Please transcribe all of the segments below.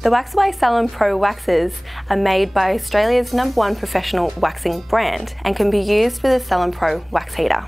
The Waxaway Salon Pro waxes are made by Australia's number one professional waxing brand and can be used with a Salon Pro wax heater.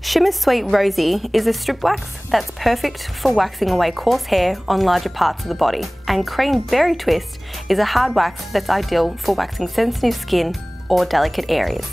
Shimmer Sweet Rosy is a strip wax that's perfect for waxing away coarse hair on larger parts of the body. And Cream Berry Twist is a hard wax that's ideal for waxing sensitive skin or delicate areas.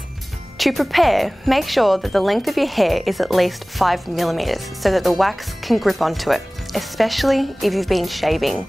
To prepare, make sure that the length of your hair is at least 5 millimeters so that the wax can grip onto it, especially if you've been shaving.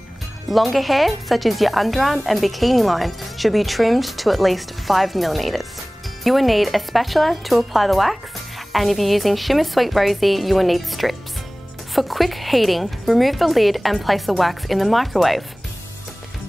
Longer hair, such as your underarm and bikini line, should be trimmed to at least 5 millimeters. You will need a spatula to apply the wax and if you're using Shimmer Sweet Rosy, you will need strips. For quick heating, remove the lid and place the wax in the microwave.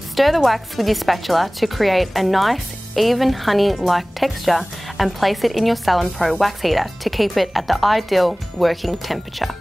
Stir the wax with your spatula to create a nice, even honey-like texture and place it in your Salon Pro wax heater to keep it at the ideal working temperature.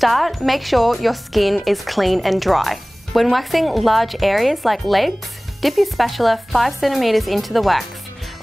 Start, make sure your skin is clean and dry. When waxing large areas like legs, dip your spatula 5 centimeters into the wax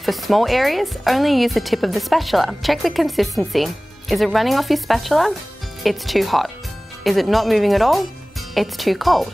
for small areas, only use the tip of the spatula. Check the consistency. Is it running off your spatula? It's too hot. Is it not moving at all? It's too cold.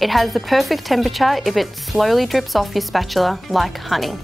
It has the perfect temperature if it slowly drips off your spatula like honey.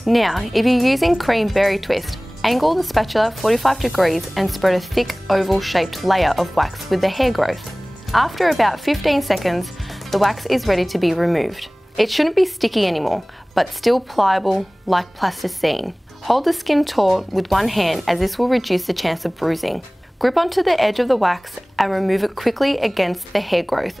Now, if you're using cream berry twist, angle the spatula 45 degrees and spread a thick oval shaped layer of wax with the hair growth. After about 15 seconds, the wax is ready to be removed. It shouldn't be sticky anymore, but still pliable like plasticine. Hold the skin taut with one hand as this will reduce the chance of bruising. Grip onto the edge of the wax and remove it quickly against the hair growth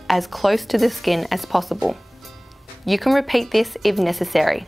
as close to the skin as possible. You can repeat this if necessary.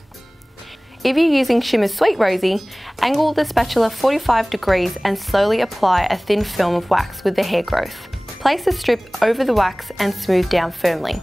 If you're using Shimmer Sweet Rosy, angle the spatula 45 degrees and slowly apply a thin film of wax with the hair growth. Place the strip over the wax and smooth down firmly.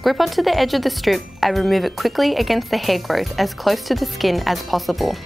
Grip onto the edge of the strip and remove it quickly against the hair growth as close to the skin as possible.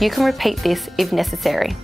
You can repeat this if necessary.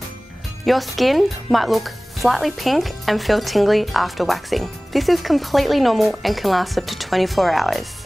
Your skin might look slightly pink and feel tingly after waxing. This is completely normal and can last up to 24 hours.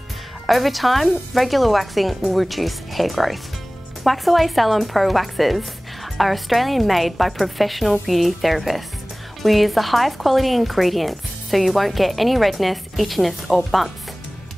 Over time, regular waxing will reduce hair growth. Waxaway Salon Pro waxes are Australian made by professional beauty therapists. We use the highest quality ingredients so you won't get any redness, itchiness or bumps.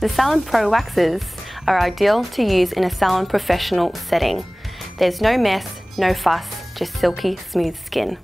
The Salon Pro waxes are ideal to use in a salon professional setting. There's no mess, no fuss, just silky smooth skin.